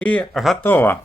І готова.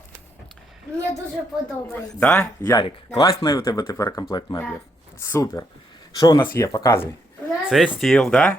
Мені дуже подобається. Да? Ярик, Да. класний у тебе тепер комплект меблів. Супер. Що у нас є? Показуй. Нас- Це стіл, да?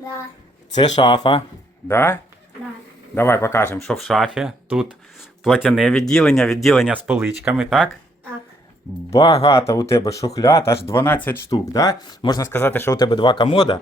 Да, Це шафа. Да? да. Давай покажемо, що в шафі. Тут платяне відділення, відділення з поличками, так? Так. Багато у тебе шухляд, аж 12 штук, да? Можна сказати, що у тебе два комода.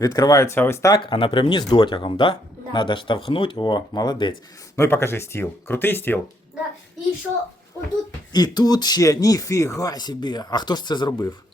Відкриваються ось так, а напрямні з дотягом, да? Да. Надо штовхнуть. О, молодець. Ну і покажи стіл. Крутий стіл. Да. І що отут І тут ще ніфіга собі. А хто ж це зробив?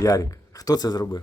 Ярик, хто це зробив?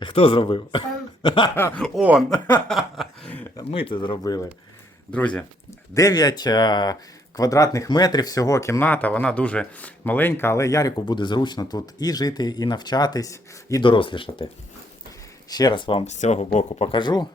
Хто зробив? ем, Он. Ми це зробили. Друзі, 9 е, квадратних метрів всього кімната. Вона дуже маленька, але Ярику буде зручно тут і жити, і навчатись, і дорослішати. Ще раз вам з цього боку покажу.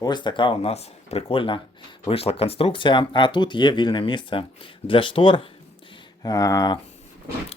Ось така у нас прикольна вийшла конструкція. А тут є вільне місце для штор.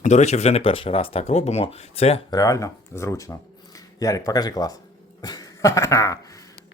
До речі, вже не перший раз так робимо. Це реально зручно. Ярик, покажи клас.